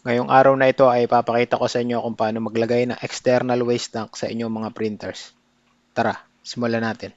Ngayong araw na ito ay papakita ko sa inyo kung paano maglagay ng external waste tank sa inyong mga printers. Tara, simulan natin.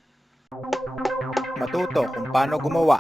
Matuto kung paano gumawa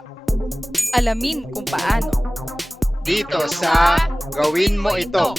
Alamin kung paano. dito sa Gawin Mo Ito.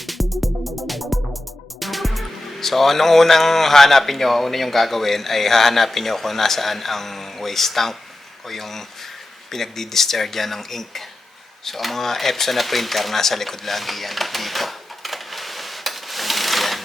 So, anong unang hanapin nyo, una yung gagawin ay hahanapin nyo kung nasaan ang waste tank o yung pinagdi-discharge yan ng ink. So, ang mga Epson na printer nasa likod lagi yan dito. Nandito yan.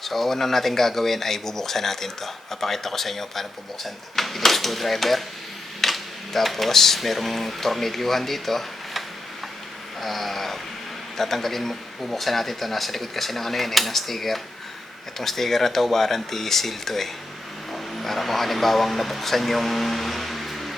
So, unang natin gagawin ay bubuksan natin to. Papakita ko sa inyo paano bubuksan to. Phillips screwdriver. Tapos, merong tornilyuhan dito. Ah, tatanggalin bubuksan natin to nasa likod kasi ng ano yan eh, ng sticker itong sticker na to warranty seal to eh para kung halimbawang nabuksan yung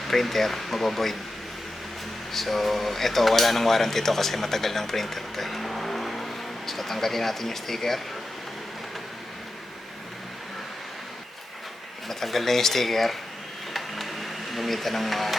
printer maboboid so ito wala nang warranty to kasi matagal ng printer to eh. So tanggalin natin yung sticker. Matanggal na yung sticker. Gamitan ng ah,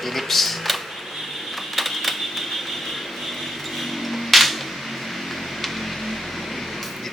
Phillips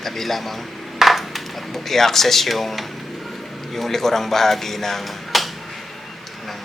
itabi lamang. At i-access yung yung likurang bahagi ng ng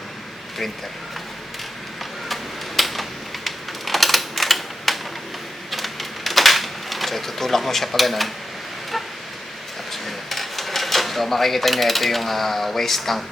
printer. So tutulak mo siya pa ganun. Tapos. So makikita nyo ito yung ah, waste tank.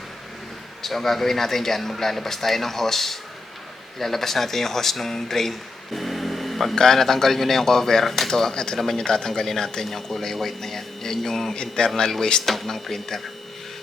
So ang gagawin natin dyan, maglalabas tayo ng hose. Ilalabas natin yung hose ng drain. Pagka natanggal nyo na yung cover, ito, ito naman yung tatanggalin natin, yung kulay white na yan. Yan yung internal waste tank ng printer.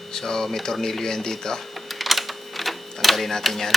So, may tornilyo yan dito. Tanggalin natin yan.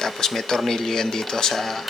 Tapos may tornilyo yan dito sa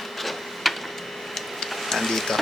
nandito.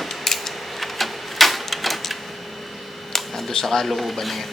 Nandito sa kalooban na yan.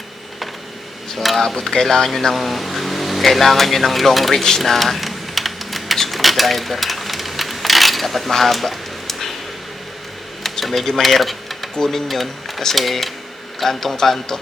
So, abot kailangan nyo ng kailangan nyo ng long reach na screwdriver. Dapat mahaba. So medyo mahirap kunin yon kasi kantong kanto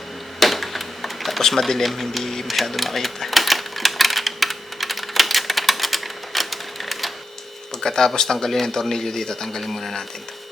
tapos madilim hindi masyado makita. Pagkatapos tanggalin yung tornilyo dito tanggalin muna natin to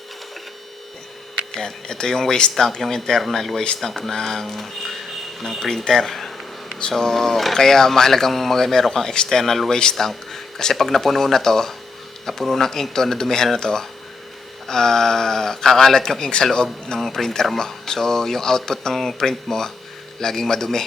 yan ito yung waste tank yung internal waste tank ng ng printer so kaya mahalagang mag- meron kang external waste tank kasi pag napuno na to, napuno ng ink to, nadumihan na to, ah, kakalat yung ink sa loob ng printer mo. So, yung output ng print mo, laging madumi.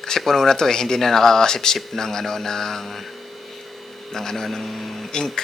Kasi puno na to eh, hindi na nakakasipsip ng ano ng ng ano ng ink.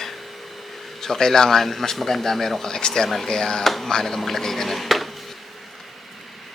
So, kailangan mas maganda meron kang external kaya mahalaga maglagay ka nun.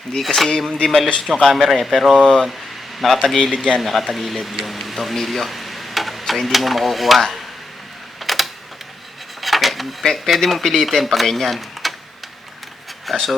Hindi kasi hindi malusot yung camera eh, pero nakatagilid yan, nakatagilid yung tornilyo. So, hindi mo makukuha. P- pwede mong pilitin pag ganyan. Kaso,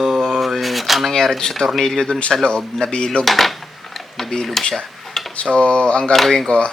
ang nangyari sa tornilyo doon sa loob, nabilog. Nabilog siya. So, ang gagawin ko,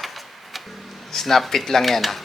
snap fit lang yan. ah.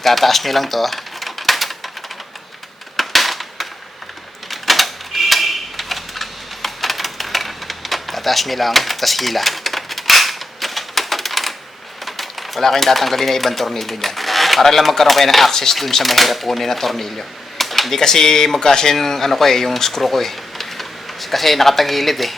Itataas nyo lang to. Tataas nyo lang, tas hila. Wala kayong tatanggalin na ibang tornilyo niyan. Para lang magkaroon kayo ng access dun sa mahirap kunin na tornilyo. Hindi kasi magkasya yung ano ko eh, yung screw ko eh. Kasi nakatagilid eh.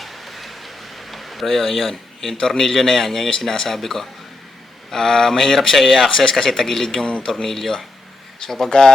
Pero yun, yun. Yung tornilyo na yan, yan yung sinasabi ko. Ah, mahirap siya i-access kasi tagilid yung tornilyo. So pagka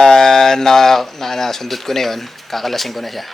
na, na, nasundot ko na yun, kakalasin ko na siya.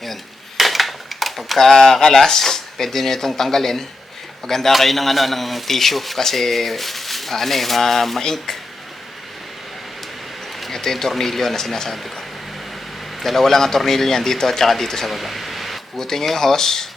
Yun. Pagkakalas, pwede nyo itong tanggalin. Maganda kayo ng ano ng tissue kasi ah, ano eh, ma- ma-ink. Ito yung tornilyo na sinasabi ko. Dalawa lang ang tornilyo niyan dito at saka dito sa baba. Hugutin nyo yung hose.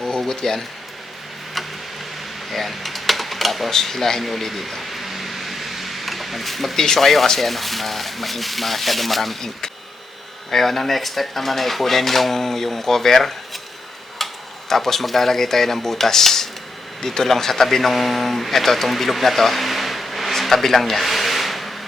Uhugot yan. Ayan. Tapos hilahin nyo ulit dito. Mag- Mag-tissue kayo kasi ano, ma, ma-ink, masyadong maraming ink. Ngayon, ang next step naman ay kunin yung, yung cover. Tapos maglalagay tayo ng butas. Dito lang sa tabi nung, eto, itong bilog na to. Sa tabi lang niya.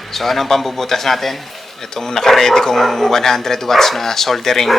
So, anong pambubutas natin? Itong naka-ready kong 100 watts na soldering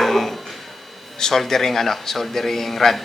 soldering ano, soldering rod.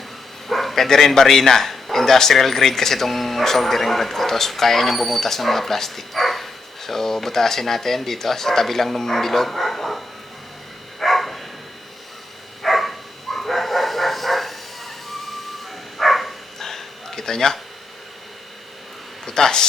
Pwede rin barina. Industrial grade kasi itong soldering rod ko. Tapos kaya niyang bumutas ng mga plastic. So, butasin natin dito sa tabi lang ng bilog. Kita nyo? Butas.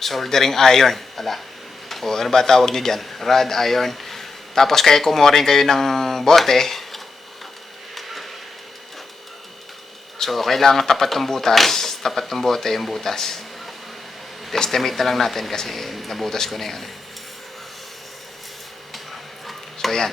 Soldering iron pala. O ano ba tawag nyo dyan? Rod iron. Tapos kaya kumuha rin kayo ng bote. So, kailangan tapat ng butas. Tapat ng bote yung butas. Estimate na lang natin kasi nabutas ko na yun. So, yan.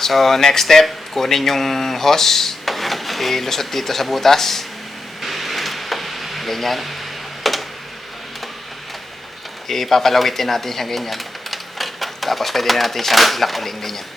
So, next step, kunin yung hose. Ilusot dito sa butas. Ganyan. Ipapalawitin natin siya ganyan. Tapos pwede natin siyang ilak uling ganyan.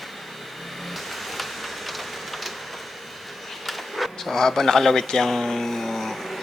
So habang nakalawit yung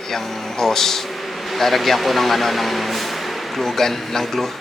yung hose, lalagyan ko ng ano ng glue gun, ng glue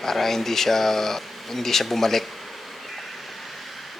para hindi siya hindi siya bumalik.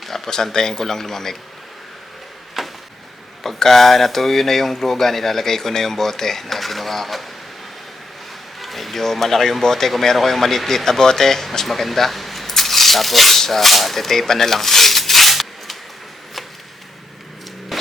Tapos antayin ko lang lumamig. Pagka natuyo na yung glue gun, ilalagay ko na yung bote na ginawa ko. Medyo malaki yung bote. Kung meron kayong maliit-liit na bote, mas maganda. Tapos, uh, tetapan na lang.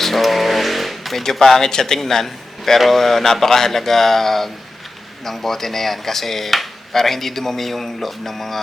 So, medyo pangit siya tingnan. Pero napakahalaga ng bote na yan. Kasi para hindi dumumi yung loob ng mga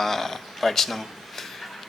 parts ng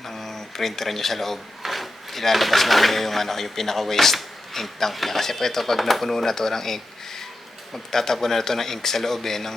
ng printer nyo sa loob. Ilalabas lang nyo yung, ano, yung pinaka-waste ink tank niya. Kasi po ito, pag napuno na to ng ink, magtatapon na to ng ink sa loob eh, ng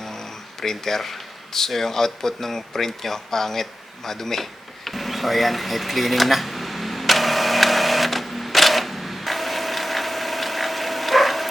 printer. So, yung output ng print nyo, pangit, madumi. So, ayan, head cleaning na.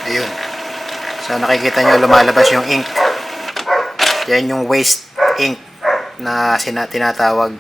Ayun. So, nakikita nyo, lumalabas yung ink. Yan yung waste ink na sina tinatawag.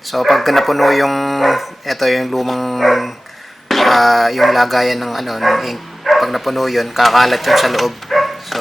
So, pag napuno yung, ito yung lumang, ah, yung lagayan ng, ano, ng ink. Pag napuno yun, kakalat yun sa loob. So,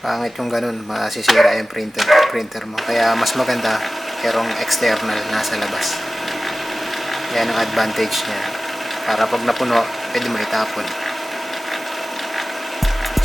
pangit yung ganun, masisira yung printer, printer mo. Kaya mas maganda, merong external nasa labas. Yan ang advantage niya. Para pag napuno, pwede mo itapon.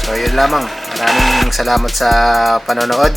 So, yun lamang. Maraming salamat sa panonood.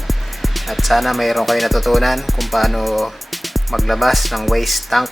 At sana mayroon kayo natutunan kung paano maglabas ng waste tank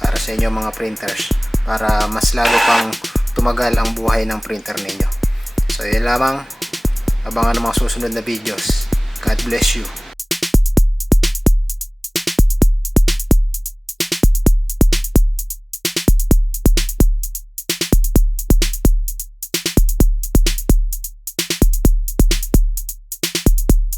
para sa inyong mga printers. Para mas lalo pang tumagal ang buhay ng printer ninyo. So, yun lamang. Abangan ng mga susunod na videos. God bless you.